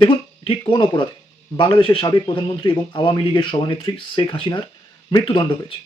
দেখুন, ঠিক কোন অপরাধে বাংলাদেশের সাবেক প্রধানমন্ত্রী এবং আওয়ামী লীগের সভানেত্রী শেখ হাসিনার মৃত্যুদণ্ড হয়েছে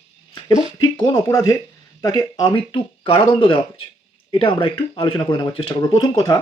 এবং ঠিক কোন অপরাধে তাকে আমৃত্যু কারাদণ্ড দেওয়া হয়েছে, এটা আমরা একটু আলোচনা করে নেওয়ার চেষ্টা করব। প্রথম কথা,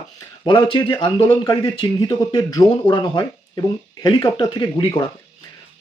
বলা হচ্ছে যে আন্দোলনকারীদের চিহ্নিত করতে ড্রোন ওড়ানো হয় এবং হেলিকপ্টার থেকে গুলি করা হয়।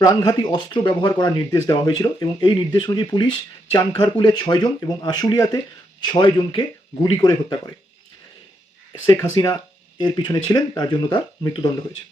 প্রাণঘাতী অস্ত্র ব্যবহার করার নির্দেশ দেওয়া হয়েছিল এবং এই নির্দেশ অনুযায়ী পুলিশ চানখারপুলে ছয়জন এবং আশুলিয়াতে ছয়জনকে গুলি করে হত্যা করে। শেখ হাসিনা এর পিছনে ছিলেন, তার জন্য তার মৃত্যুদণ্ড হয়েছে।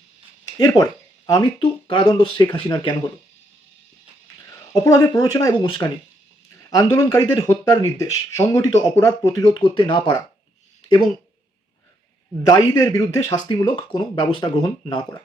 এরপরে, আমৃত্যু কারাদণ্ড শেখ হাসিনার কেন হলো? অপরাধের প্ররোচনা এবং উস্কানি, আন্দোলনকারীদের হত্যার নির্দেশ, সংগঠিত অপরাধ প্রতিরোধ করতে না পারা এবং দায়ীদের বিরুদ্ধে শাস্তিমূলক কোনো ব্যবস্থা গ্রহণ না করা।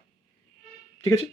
ঠিক আছে?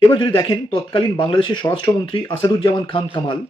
এবার যদি দেখেন, তৎকালীন বাংলাদেশের স্বরাষ্ট্রমন্ত্রী আসাদুজ্জামান খান কামাল,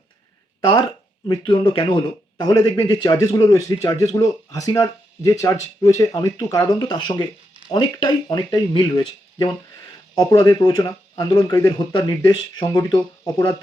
তার মৃত্যুদণ্ড কেন হলো? তাহলে দেখবেন যে চার্জেসগুলো রয়েছে, সেই চার্জেসগুলো হাসিনার যে চার্জ রয়েছে, আমৃত্যু কারাদণ্ড, তার সঙ্গে অনেকটাই অনেকটাই মিল রয়েছে। যেমন অপরাধের প্ররোচনা, আন্দোলনকারীদের হত্যার নির্দেশ, সংগঠিত অপরাধ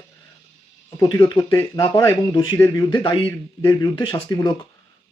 প্রতিরোধ করতে না পারা এবং দোষীদের বিরুদ্ধে, দায়ীদের বিরুদ্ধে শাস্তিমূলক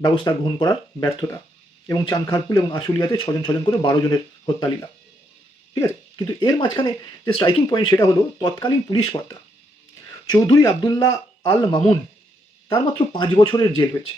ব্যবস্থা গ্রহণ করার ব্যর্থতা এবং চানখারপুল এবং আশুলিয়াতে ছজন ছজন করে বারো জনের হত্যালীলা। ঠিক আছে? কিন্তু এর মাঝখানে যে স্ট্রাইকিং পয়েন্ট সেটা হলো, তৎকালীন পুলিশ কর্তা চৌধুরী আবদুল্লাহ আল মামুন তার মাত্র পাঁচ বছরের জেল হয়েছে।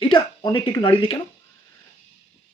এটা অনেক একটু দিই কেন?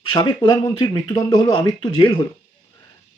সাবেক প্রধানমন্ত্রীর মৃত্যুদণ্ড হলো আমৃত্যু জেল হলো।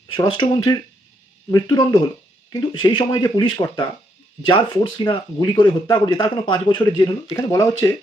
স্বরাষ্ট্রমন্ত্রীর মৃত্যুদণ্ড হলো। কিন্তু সেই সময় যে পুলিশ কর্তা, যার ফোর্স কিনা গুলি করে হত্যা করেছে, তার কোনো পাঁচ বছরের জেল হলো। এখানে বলা হচ্ছে,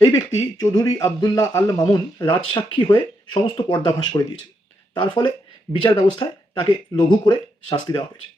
এই ব্যক্তি চৌধুরী আবদুল্লাহ আল মামুন রাজসাক্ষী হয়ে সমস্ত পর্দাভাস করে দিয়েছে তার ফলে বিচার ব্যবস্থায় তাকে লঘু করে শাস্তি দেওয়া হয়েছে।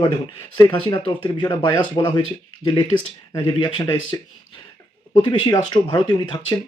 এবার দেখুন, শেখ হাসিনার তরফ থেকে বিষয়টা বায়াস বলা হয়েছে, যে লেটেস্ট যে রিয়াকশনটা এসছে। প্রতিবেশী রাষ্ট্র ভারতে উনি থাকছেন।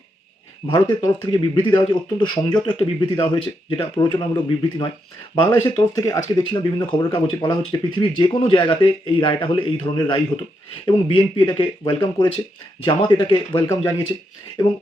ভারতের তরফ থেকে যে বিবৃতি দেওয়া হয়েছে, অত্যন্ত সংযত একটা বিবৃতি দেওয়া হয়েছে, যেটা প্ররোচনামূলক বিবৃতি নয়। বাংলাদেশের তরফ থেকে আজকে দেখছিলাম বিভিন্ন খবরের কাগজে বলা হচ্ছে যে পৃথিবীর যে কোনো জায়গাতে এই রায়টা হলে এই ধরনের রায় হতো। এবং বিএনপি এটাকে ওয়েলকাম করেছে, জামাত এটাকে ওয়েলকাম জানিয়েছে, এবং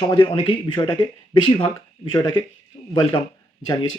সমাজের অনেকেই বিষয়টাকে, বেশিরভাগ বিষয়টাকে ওয়েলকাম জানিয়েছে।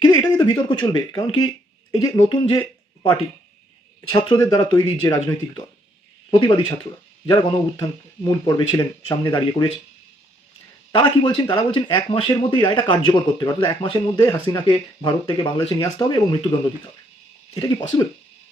কিন্তু এটা কিন্তু বিতর্ক চলবে, কারণ কি এই যে নতুন যে পার্টি, ছাত্রদের দ্বারা তৈরি যে রাজনৈতিক দল, প্রতিবাদী ছাত্ররা, যারা গণ উত্থান মূল পর্বে ছিলেন, সামনে দাঁড়িয়ে করেছে তারা কি বলছেন? তারা বলছেন এক মাসের মধ্যে এই রায়টা কার্যকর করতে হবে অর্থাৎ এক মাসের মধ্যে হাসিনাকে ভারত থেকে বাংলাদেশে নিয়ে আসতে হবে এবং মৃত্যুদণ্ড দিতে হবে। এটা কি পসিবল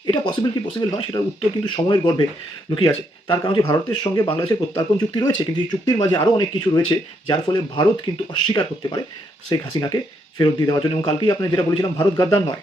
এটা পসিবল কি পসিবল নয়? সেটার উত্তর কিন্তু সময়ের গর্ভে লুকিয়ে আছে। তার কারণ যে ভারতের সঙ্গে বাংলাদেশের প্রত্যার্পণ চুক্তি রয়েছে, কিন্তু এই চুক্তির মাঝে আরও অনেক কিছু রয়েছে, যার ফলে ভারত কিন্তু অস্বীকার করতে পারে শেখ হাসিনাকে ফেরত দিয়ে দেওয়ার জন্য। এবং কালকেই আপনার যেটা বলেছিলাম, ভারত গাদ্দার নয়।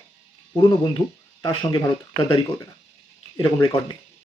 পুরনো বন্ধু তার সঙ্গে ভারত গাদ্দারি করবে না। এরকম রেকর্ড নেই।